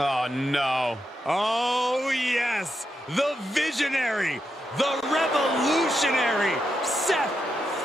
Oh, no. Oh, yes. The visionary, the revolutionary, Seth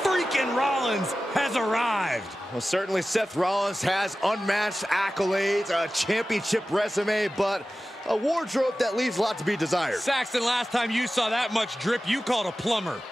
freaking Rollins has arrived. Well, certainly Seth Rollins has unmatched accolades, a championship resume, but a wardrobe that leaves a lot to be desired. Saxton, last time you saw that much drip, you called a plumber.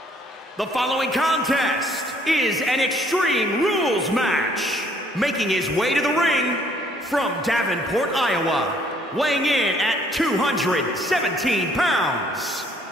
The following contest is an Extreme Rules match. Making his way to the ring from Davenport, Iowa, weighing in at 217 pounds,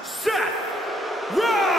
Seth Rollins!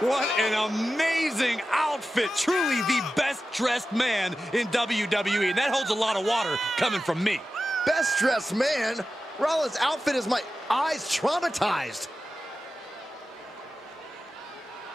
What an amazing outfit. Truly the best dressed man in WWE. And that holds a lot of water coming from me. Best dressed man? Rollins' outfit is my eyes traumatized.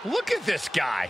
Look at this guy.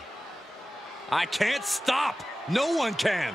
I can't stop. No one can.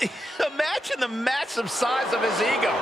Imagine the massive size of his ego.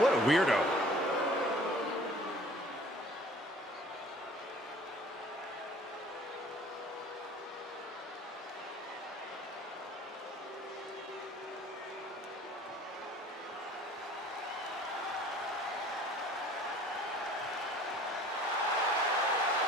What a weirdo.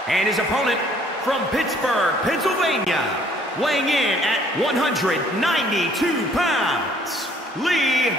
And his opponent from Pittsburgh, Pennsylvania, weighing in at 192 pounds, Lee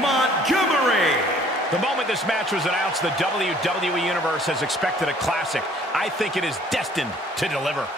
Moriarty. The moment this match was announced, the WWE Universe has expected a classic. I think it is destined to deliver.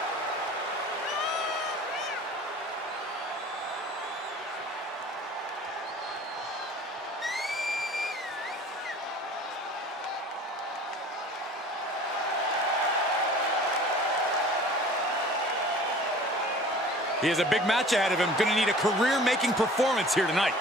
He has a big match ahead of him. Going to need a career-making performance here tonight.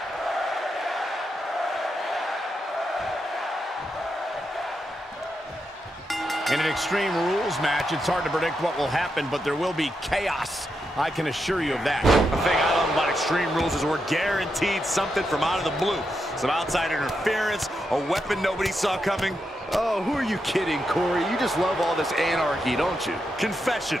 In an Extreme Rules match, it's hard to predict what will happen, but there will be chaos. I can assure you of that. The thing I love about Extreme Rules is we're guaranteed something from out of the blue. Some outside interference, a weapon nobody saw coming. Oh, who are you kidding, Corey? You just love all this anarchy, don't you? Confession.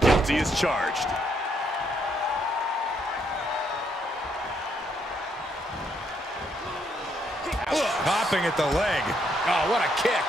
Guilty as charged. Popping at the leg. Oh, what a kick.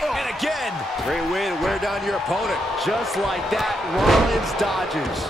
And again. Great way to wear down your opponent. Just like that, Rollins dodges.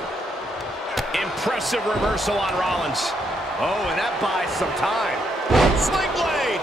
Impressive reversal on Rollins. Oh, and that buys some time. Sling blade.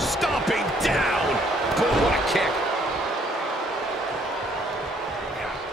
Stomping down. Boom, what a kick.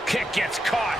Kick gets caught.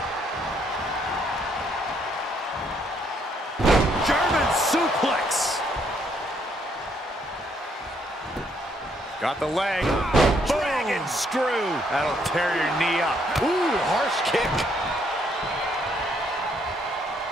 German suplex. Got the leg. Dragon screw. That'll tear your knee up. Ooh, harsh kick.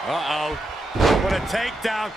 Uh-oh. What a takedown.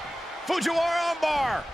Fujiwara armbar.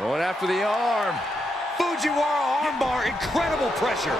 Going after the arm. Fujiwara armbar, incredible pressure.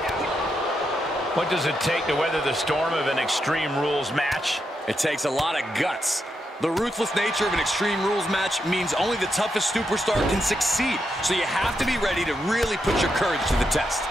What does it take to weather the storm of an Extreme Rules match? It takes a lot of guts. The ruthless nature of an Extreme Rules match means only the toughest superstar can succeed. So you have to be ready to really put your courage to the test.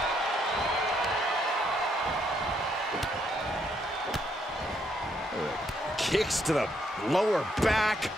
Kicks to the lower back.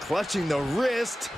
Clutching the wrist.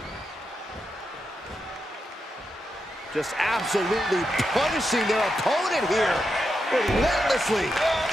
Just absolutely punishing their opponent here. Relentlessly.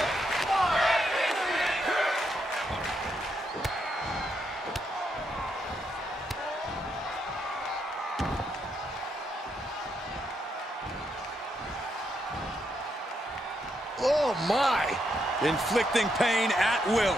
Inflicting pain at will.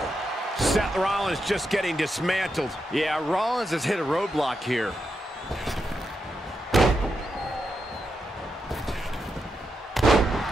Seth Rollins just getting dismantled. Yeah, Rollins has hit a roadblock here.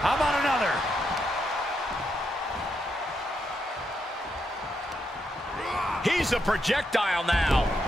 How about another? He's a projectile now.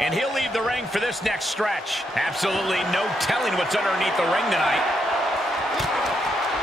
And he'll leave the ring for this next stretch. Absolutely no telling what's underneath the ring tonight.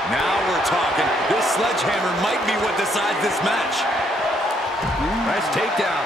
Now we're talking. This sledgehammer might be what decides this match. Nice takedown.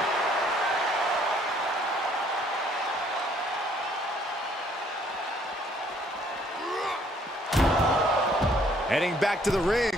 Heading back to the ring.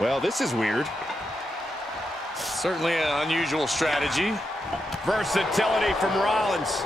Well, this is weird. Certainly an unusual strategy. Versatility from Rollins.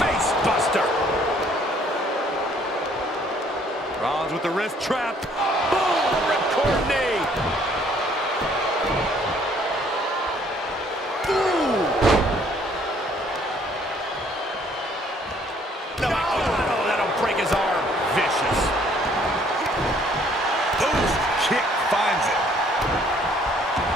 Face buster. Rollins with the wrist trap.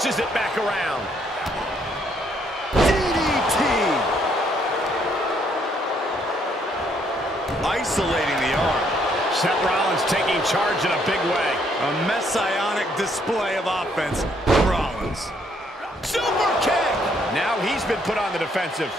Switches it back around. DDT. Isolating the arm. Seth Rollins taking charge in a big way. A messianic display of offense from Rollins. Super kick! Now he's been put on the defensive.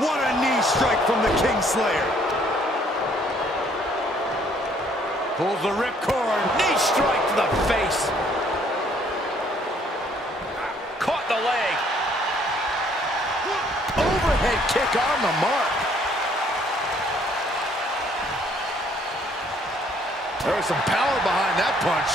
What a knee strike from the Kingslayer. Pulls the ripcord. Knee strike to the face. Caught the leg. Overhead kick on the mark. There was some power behind that punch.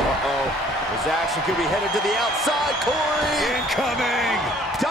Uh-oh. His action could be headed to the outside, Corey. Incoming.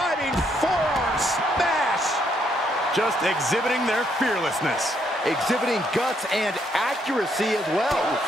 Just exhibiting their fearlessness. Exhibiting guts and accuracy as well.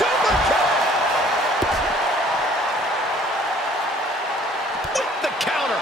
Super kick. With the counter.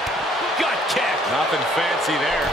Gut kick. Nothing fancy there.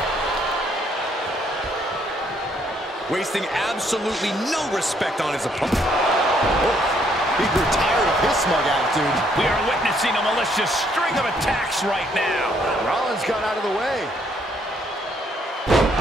Wasting absolutely no respect on his opponent. Oh, He grew tired of his smug attitude. We are witnessing a malicious string of attacks right now. Rollins got out of the way.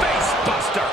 Face buster.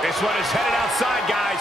This one is headed outside, guys.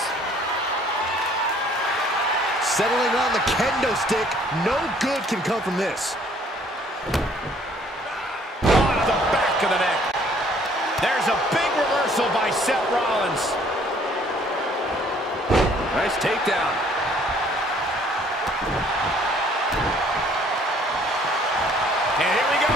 Settling on the kendo stick. No good can come from this. On the back of the neck. There's a big reversal by Seth Rollins. Nice takedown. And here we go.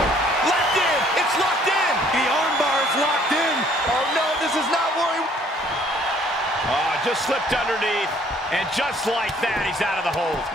Locked in. It's locked in. The armbar is locked in. Oh no, this is not where he... Oh, just slipped underneath. And just like that, he's out of the hold.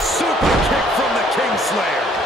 Super kick from the Kingslayer.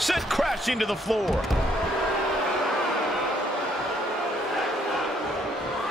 Sent crashing to the floor.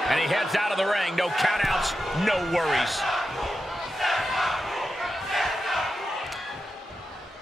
And he heads out of the ring. No countouts, no worries.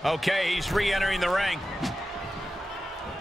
Okay, he's re-entering the ring.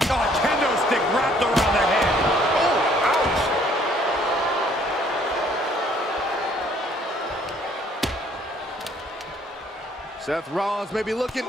Oh, kendo stick wrapped around their head. Oh, ouch! Seth Rollins may be looking...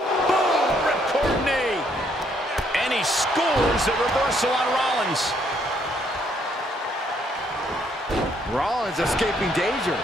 scores a reversal on Rollins. Rollins escaping danger.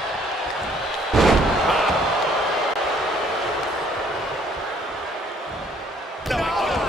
Oh,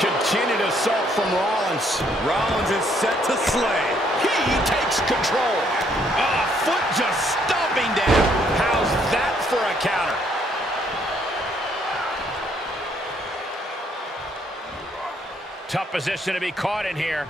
continued assault from Rollins. Rollins is set to slay. He takes control. A foot just stomping down. How's that for a counter? Tough position to be caught in here.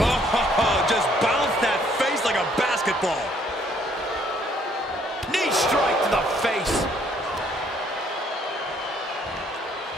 Oh, just bounced that face like a basketball. Knee strike to the face.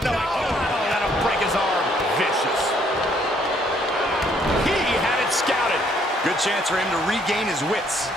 No, oh, that'll break his arm. Vicious. He had it scouted. Good chance for him to regain his wits.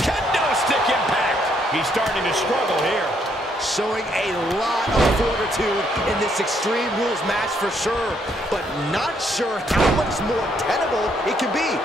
Kendo stick impact. He's starting to struggle here. Showing a lot of fortitude in this Extreme Rules match for sure, but not sure how much more tenable it can be.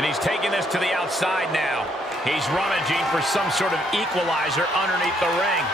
And he's taking this to the outside now. He's rummaging for some sort of equalizer underneath the ring.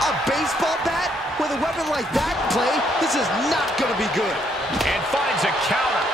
A baseball bat? With a weapon like that, Clay, this is not going to be good. And finds a counter.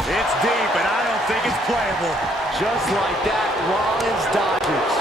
It's deep, and I don't think it's playable. Just like that, Rollins dodges.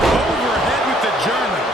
Overhead with the German.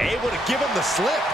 Able to give him the slip.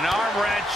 An arm wrench.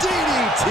DDT.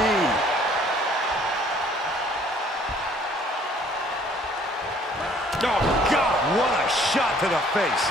Oh, God, what a shot to the face.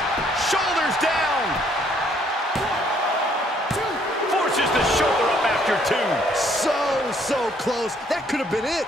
Shoulders down. Two. So, so close. That could have been it.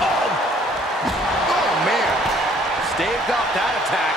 Oh, oh man. Staved off that attack.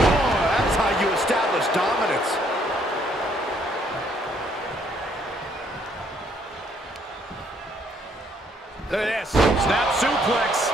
Oh, that's how you establish dominance. Look at this. Snap suplex.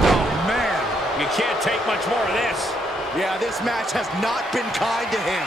Oh, man. You can't take much more of this. Yeah, this match has not been kind to him.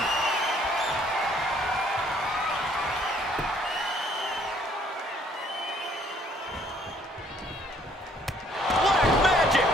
Black magic.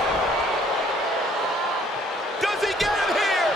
Does he get him here?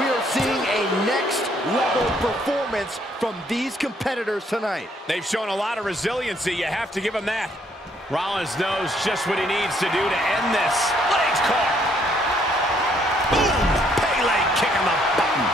We are seeing a next level performance from these competitors tonight. They've shown a lot of resiliency. You have to give them that. Rollins knows just what he needs to do to end this. Legs caught. Boom! Pele kicking the button.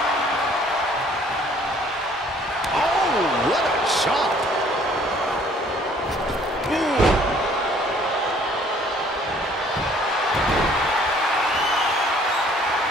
Oh, what a chop.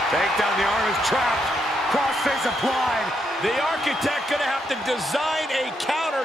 Take down the arm is trapped. Crossface applied. The architect gonna have to design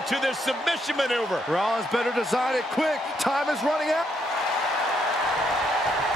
to this submission maneuver. Rollins better design it quick. Time is running out.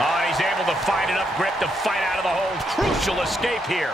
Oh, and he's able to find enough grip to fight out of the hold. Crucial escape here.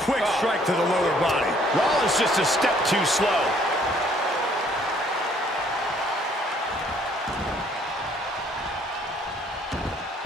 Quick oh. strike to the lower body. Rollins just a step too slow.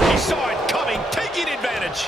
He saw it coming, taking advantage.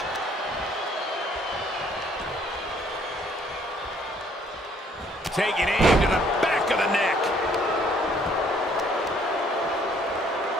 Taking aim to the back of the neck.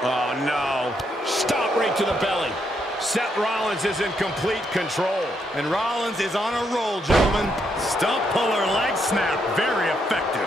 Oh, no. Stop right to the belly. Seth Rollins is in complete control. And Rollins is on a roll, gentlemen. Stump puller leg snap. Very effective.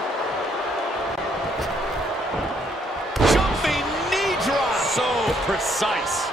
Jumping knee drop. So precise.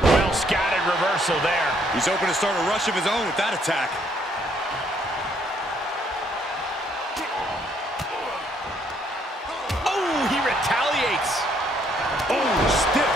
Well scattered reversal there. He's open to start a rush of his own with that attack.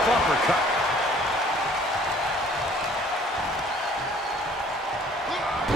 Stiff cut.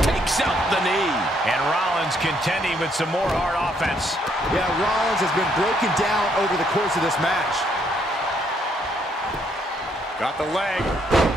Takes out the knee. And Rollins contending with some more hard offense. Yeah, Rollins has been broken down over the course of this match. Got the leg.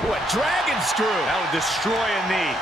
What dragon screw. That would destroy a knee.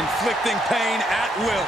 Inflicting pain at will.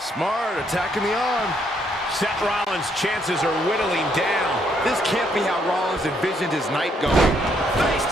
Smart, attacking the arm. Seth Rollins' chances are whittling down. This can't be how Rollins envisioned his night going first.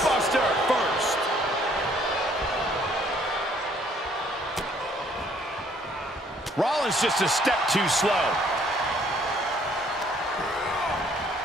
Rollins just a step too slow.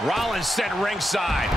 Rollins sent ringside.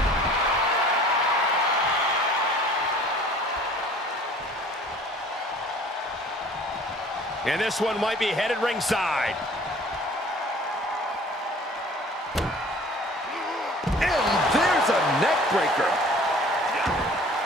And this one might be headed ringside. And there's a neck breaker.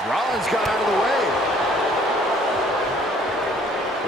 Rollins got out of the way.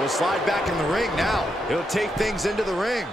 He'll slide back in the ring now. He'll take things into the ring.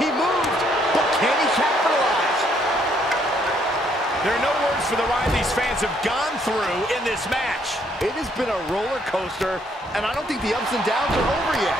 He moved, but can he capitalize? There are no words for the ride these fans have gone through in this match. It has been a roller coaster, and I don't think the ups and downs are over yet.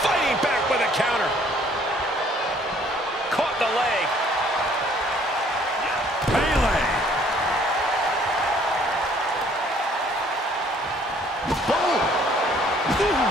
Fighting back with a counter. Caught the leg. Pele. Boom! Boom!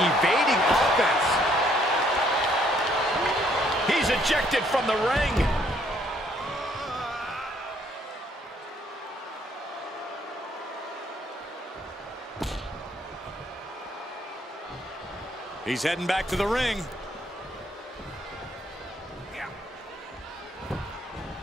Evading offense. He's ejected from the ring. He's heading back to the ring.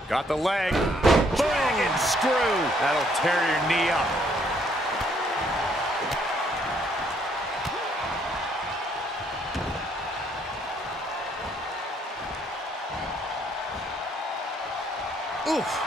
Got the leg. Screw. That'll tear your knee up. Oof.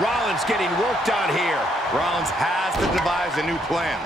Rollins getting worked on here. Rollins has to devise a new plan.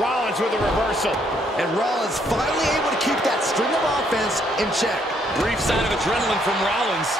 Rollins with a reversal. And Rollins finally able to keep that string of offense in check. Brief sign of adrenaline from Rollins.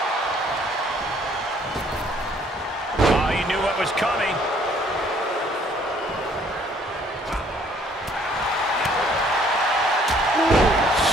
Oh, he knew what was coming.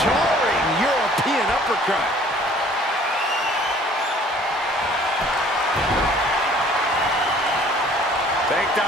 Jarring European uppercut.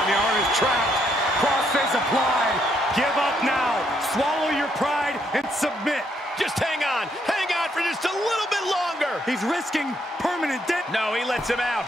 The arm is trapped. Crossface applied. Give up now. Swallow your pride and submit. Just hang on. Hang on for just a little bit longer. He's risking permanent death. No, he lets him out.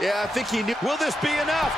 Yeah, I think he knew. Will this be enough?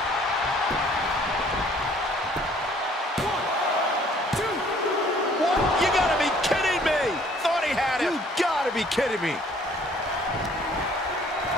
You gotta be kidding me. Thought he had him. You gotta be kidding me.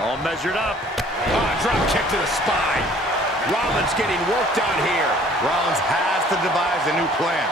All measured up. Oh, drop kick to the spine. Rollins getting worked on here. Rollins has to devise a new plan.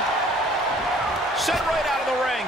Sent right out of the ring.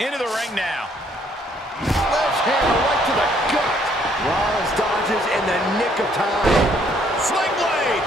Into the ring now. Sledgehammer right to the gut. Rollins dodges in the nick of time. Sling blade.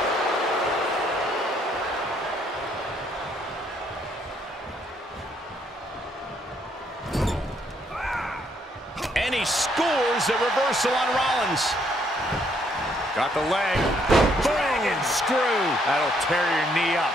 And he scores a reversal on Rollins. Got the leg. Dragon screw. That'll tear your knee up.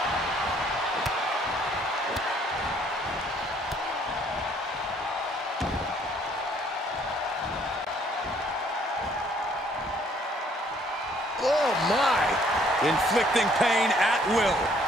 Oh, my. Inflicting pain at will.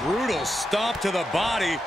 Brutal stomp to the body.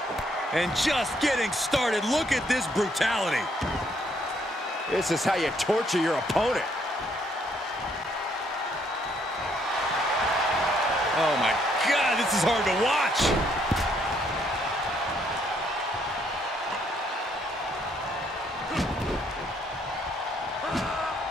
And just getting started. Look at this brutality. This is how you torture your opponent. Oh my God, this is hard to watch.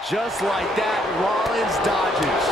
Just like that, Rollins dodges.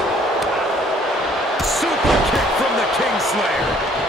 Super kick from the Kingslayer.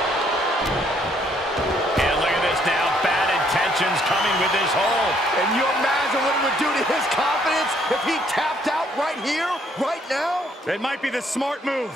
This hold. And you imagine what it would do to his confidence if he tapped out right here, right now? It might be the smart move.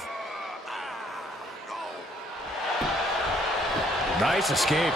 Nice escape.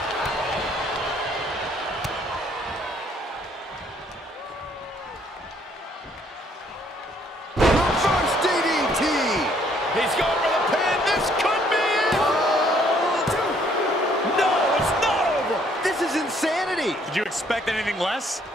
You expect anything less?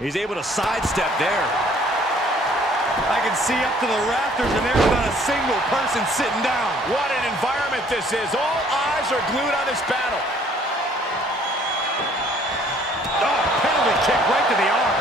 He's able to sidestep there. I can see up to the rafters, and there's not a single person sitting down. What an environment this is. All eyes are glued on this battle. Oh, penalty kick right to the arm.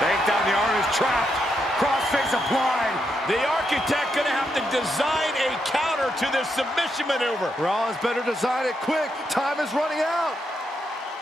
Take down the arm is trapped. Crossface applied. The architect gonna have to design a counter to this submission maneuver. Rollins better design it quick. Time is running out.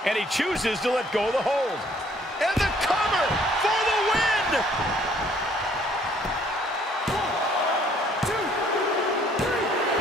and he chooses to let go of the hold. And the cover for the win!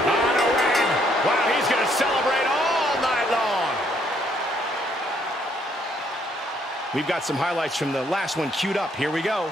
On a win. Wow, he's going to celebrate all night long. We've got some highlights from the last one queued up. Here we go.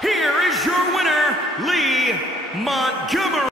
Here is your winner, Lee Moriarty.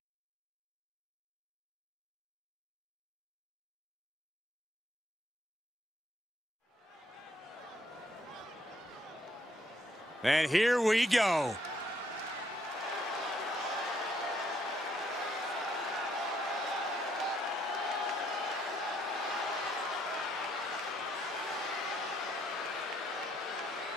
And here we go.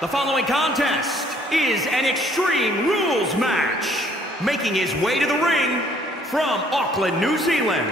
The following contest is an Extreme Rules match. Making his way to the ring from Auckland, New Zealand,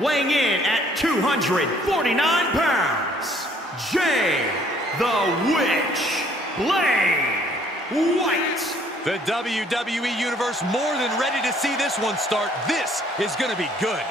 weighing in at 249 pounds, Jay the Witch Blade White. The WWE Universe more than ready to see this one start. This is going to be good.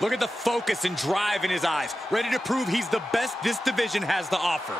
Look at the focus and drive in his eyes. Ready to prove he's the best this division has to offer.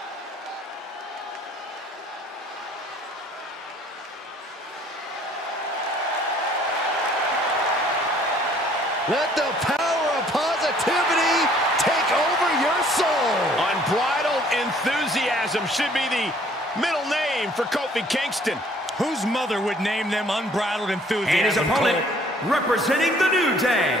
Let the power of positivity take over your soul. Unbridled enthusiasm should be the middle name for Kofi Kingston. Whose mother would name them unbridled enthusiasm? And his opponent, representing the New Day,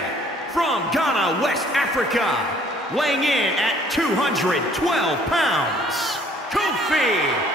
from Ghana, West Africa, weighing in at 212 pounds, Kofi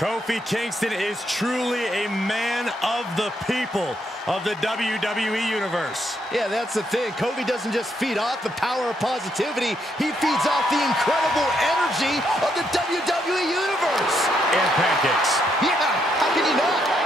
Kofi Kingston is truly a man of the people of the WWE Universe. Yeah, that's the thing. Kofi doesn't just feed off the power of positivity, he feeds off the incredible energy of the WWE Universe. And pancakes. Yeah, how can you not?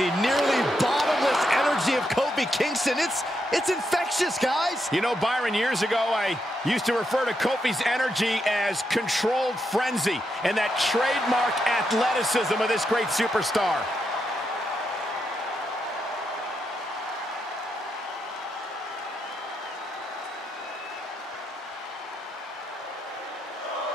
The nearly bottomless energy of Kofi Kingston. It's it's infectious, guys. You know, Byron, years ago, I used to refer to Kofi's energy as controlled frenzy and that trademark athleticism of this great superstar.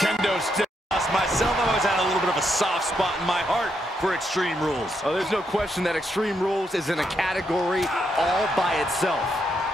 Kendo stick. Myself, I've always had a little bit of a soft spot in my heart for Extreme Rules. Oh, there's no question that Extreme Rules is in a category all by itself.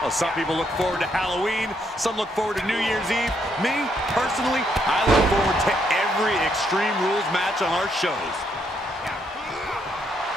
Well, some people look forward to Halloween, some look forward to New Year's Eve. Me, personally, I look forward to every Extreme Rules match on our shows.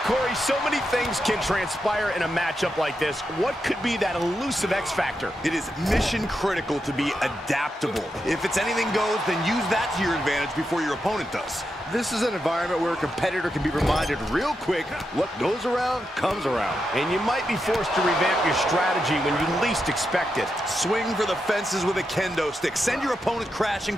Corey, so many things can transpire in a matchup like this. What could be that elusive X factor? It is mission critical to be adaptable. If it's anything goes, then use that to your advantage before your opponent does. This is an environment where a competitor can be reminded real quick what goes around comes around. And you might be forced to revamp your strategy when you least expect it. Swing for the fences with a kendo stick. Send your opponent crashing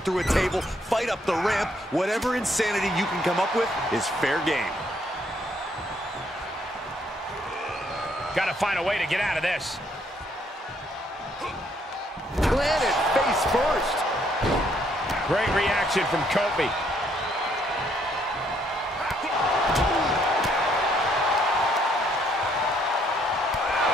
through a table. Fight up the ramp. Whatever insanity you can come up with is fair game. Got to find a way to get out of this. Planted face first. Great reaction from Kofi.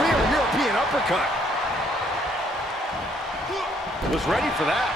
Rear European uppercut. Was ready for that.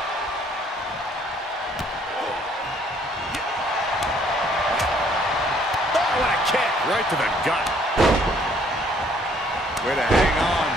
Oh, what a kick. Right to the gut. Way to hang on.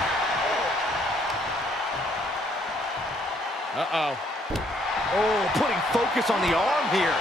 Uh-oh. Oh, putting focus on the arm here.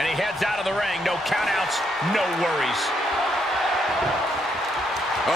And he heads out of the ring. No countouts, no worries.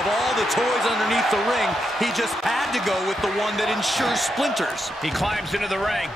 Of all the toys underneath the ring, he just had to go with the one that ensures splinters. He climbs into the ring.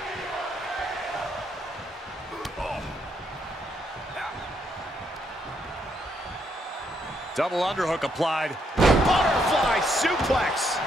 Double underhook applied. Butterfly suplex.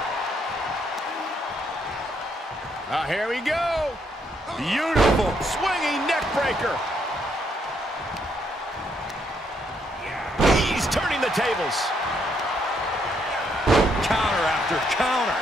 Uh, here we go. Beautiful swinging neck breaker. He's turning the tables. Counter after counter.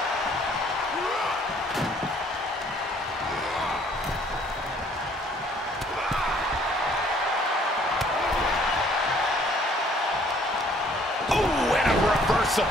Ooh, and a reversal.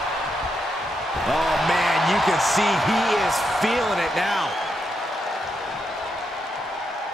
Oh, man, you can see he is feeling it now.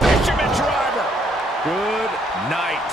Fisherman driver. Good night.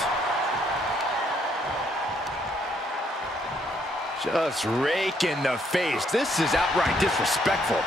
Just rake in the face. This is outright disrespectful.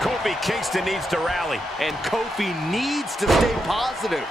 Kofi Kingston needs to rally. And Kofi needs to stay positive.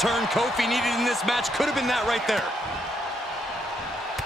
The U-turn Kofi needed in this match could have been that right there.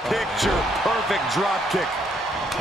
Picture perfect drop kick.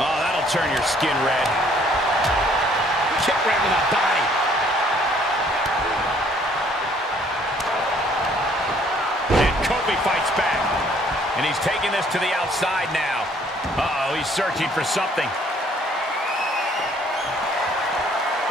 Oh, that'll turn your skin red. Kick right to the body. And Kofi fights back. And he's taking this to the outside now. Uh-oh, he's searching for something.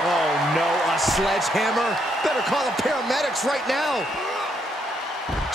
Oh, no, a sledgehammer? Better call the paramedics right now.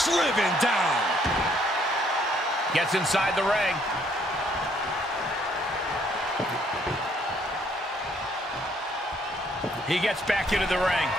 Driven down. Gets inside the ring. He gets back into the ring.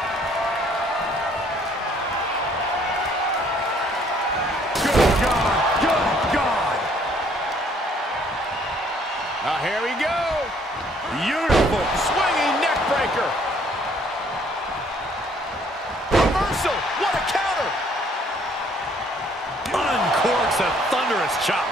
Good God. Good God. Now here we go. Beautiful swinging neck Uncorks a thunderous chop.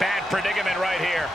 Bad predicament right here.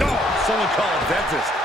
Oh, someone call a dentist.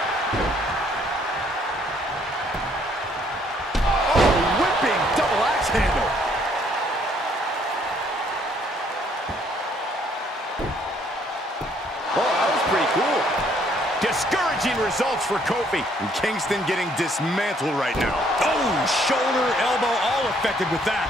Results for Kofi. And Kingston getting dismantled right now. Oh, shoulder, elbow, all affected with that.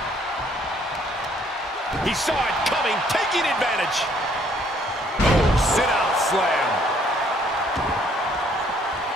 He saw it coming, taking advantage. Oh, sit out slam.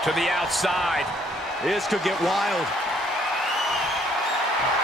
To the outside. This could get wild.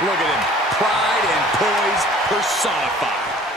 Look at him. Pride and poise personified.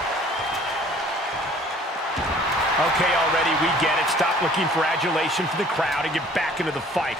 Okay, already, we get it. Stop looking for adulation from the crowd and get back into the fight.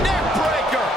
Neck breaker!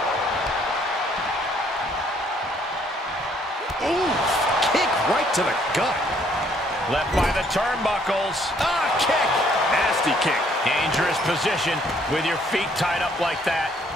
Oof, kick right to the gut. Left by the turnbuckles. Ah, kick! Nasty kick. Dangerous position with your feet tied up like that.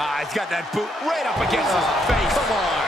Ah, he's got that boot right up against his face. Come on.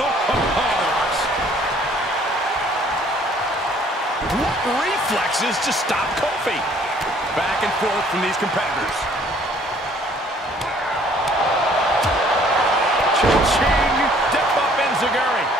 What reflexes to stop Kofi? Back and forth from these competitors. Cha-ching! Step up Enziguri.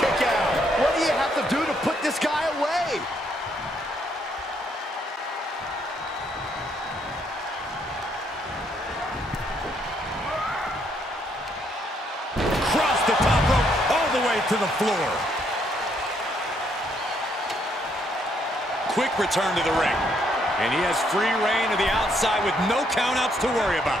free reign to the outside with no countouts to worry about.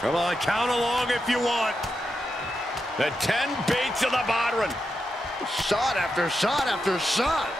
Come on, count along if you want. The 10 beats of the Bodhrán. Shot after shot after shot.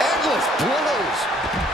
Endless blows.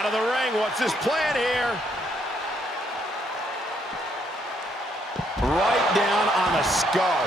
Out of the ring, what's his plan here? Right down on the skull.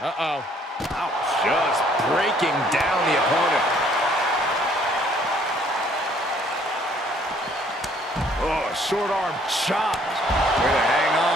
Uh-oh. Ouch. Just breaking down the opponent. Oh, short arm chop. Way to hang on.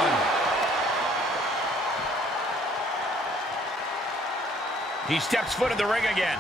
He steps foot in the ring again.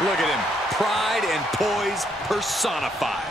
Look at him. Pride and poise personified.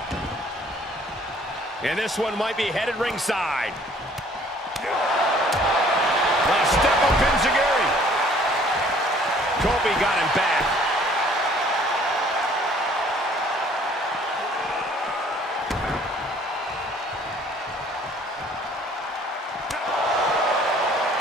And this one might be headed ringside. A step up Enziguri. Kofi got him back.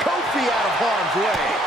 Kofi out of harm's way.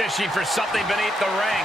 Fishing for something beneath the ring.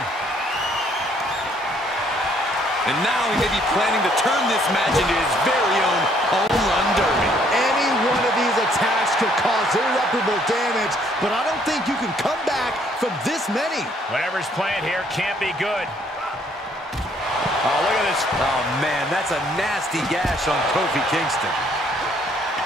And now he may be planning to turn this match into his very own home run derby. Any one of these attacks could cause irreparable damage, but I don't think you can come back from this many. Whatever's playing here can't be good. Oh, look at this. Oh, man, that's a nasty gash on Kofi Kingston.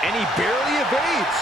And he barely evades.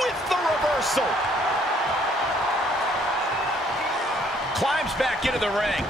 With the reversal. Climbs back into the ring.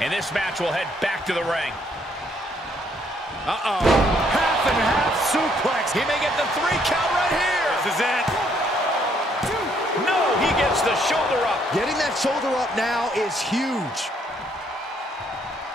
And this match will head back to the ring. Uh-oh. Half and half suplex. He may get the three count right here. This is it. No, he gets the shoulder up. Getting that shoulder up now is huge.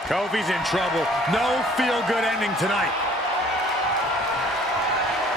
Kofi's in trouble. No feel-good ending tonight.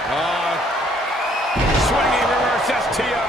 Swinging reverse STO.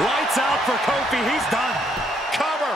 Lights out for Kofi. He's done. Cover.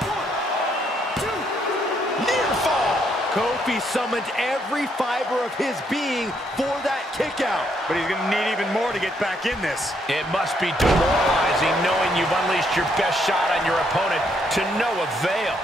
Near fall. Kofi summoned every fiber of his being for that kick out. But he's going to need even more to get back in this. It must be demoralizing knowing you've unleashed your best shot on your opponent to no avail.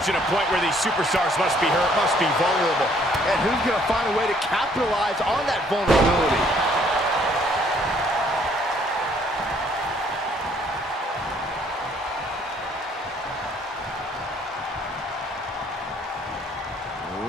Reaching a point where these superstars must be hurt, must be vulnerable. And who's going to find a way to capitalize on that vulnerability?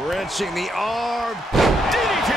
Wrenching the arm. DDT!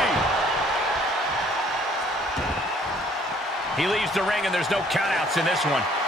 He leaves the ring and there's no countouts in this one.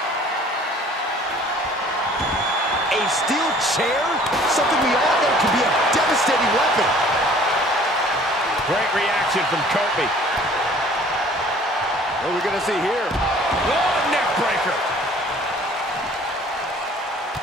A steel chair? Something we all know can be a devastating weapon. Great reaction from Kofi. What are we going to see here? Oh, neck breaker.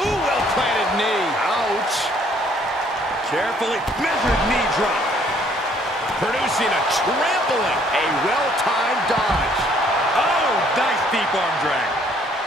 Ooh, well-planted knee. Ouch. Carefully measured knee drop. Producing a trampling. A well-timed dodge. Oh, nice deep arm drag.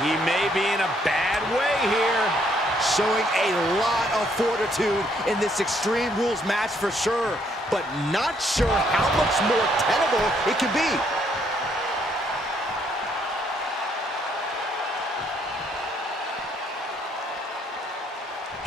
He may be in a bad way here. Showing a lot of fortitude in this Extreme Rules match for sure, but not sure how much more tenable it can be.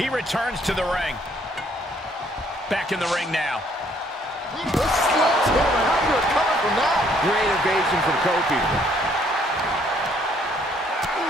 He returns to the ring. Back in the ring now. The sledgehammer, how do you recover from that? Great evasion from Kofi.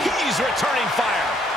He's returning fire.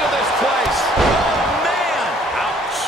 To this place. Oh, man. Ouch.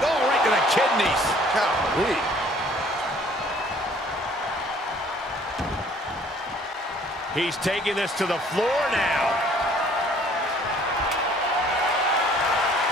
Oh, right to the kidneys. Golly. He's taking this to the floor now.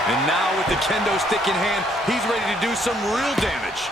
And now with the kendo stick in hand, he's ready to do some real damage.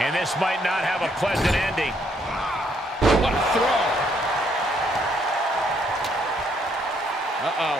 And this might not have a pleasant ending. What a throw. Uh-oh.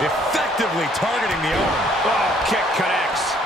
Effectively targeting the arm. Oh, kick connects.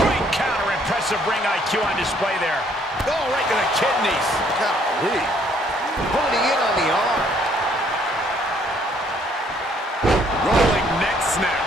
Great counter, impressive ring IQ on display there. Oh, right to the kidneys. Golly. Honing in on the arm. Rolling neck snap.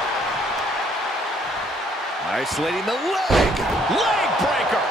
Isolating the leg. Leg breaker.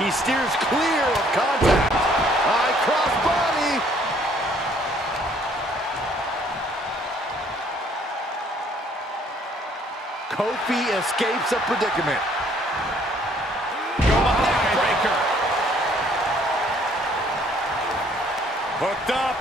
He steers clear of contact. High cross body. Kofi escapes a predicament. Go behind. Breaker. Hooked up.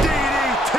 DDT.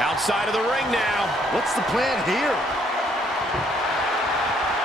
Outside of the ring now. What's the plan here?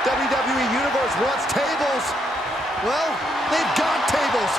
WWE Universe wants tables. Well, they've got tables.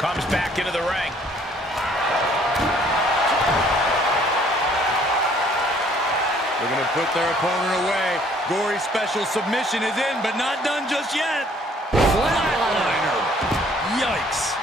Comes back into the ring. They're going to put their opponent away. Gory's special submission is in, but not done just yet. Flatliner. Yikes.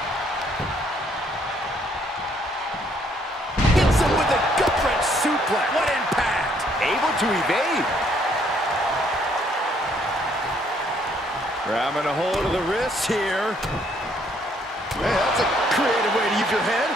Hits him with a gut-wrench suplex. What impact. Able to evade. Grabbing a hold of the wrist here. Hey, that's a creative way to use your head.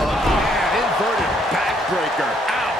Oh, man, inverted backbreaker. Ow.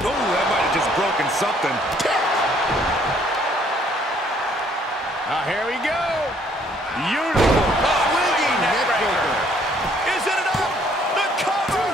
Oh, that might have just broken something. Ah, here we go. Beautiful. Swinging neckbreaker. Is it enough? The cover.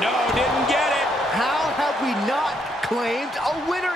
No, didn't get it. How have we not claimed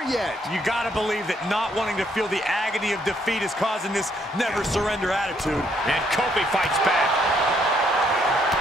yet? You gotta believe that not wanting to feel the agony of defeat is causing this never surrender attitude. And Kofi fights back.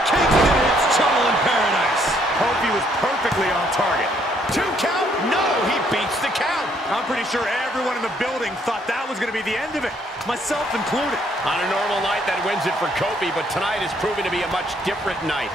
Kingston hits trouble in paradise. Kofi was perfectly on target. Two count? No, he beats the count. I'm pretty sure everyone in the building thought that was gonna be the end of it, myself included. On a normal night, that wins it for Kofi, but tonight is proving to be a much different night.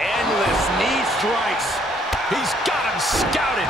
Endless knee strikes. He's got him scouted.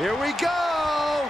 Here we go.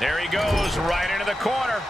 There he goes, right into the corner.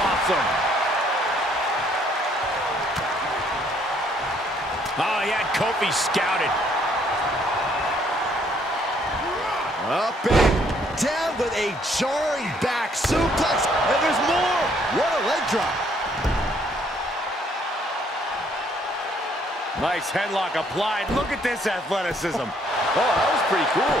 Applied. Look at this athleticism. Oh, that was pretty cool.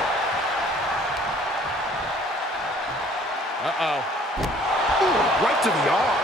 Uh-oh. Right to the arm.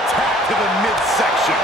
Attack to the midsection.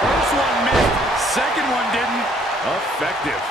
First one missed, second one didn't. Effective.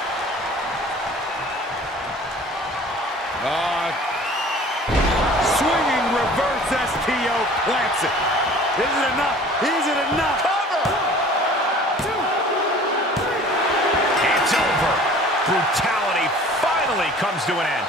Uh, plants it. Is it enough? Is it enough? it's over. Brutality finally comes to an end.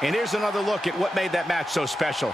And here's another look at what made that match so special.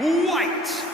White.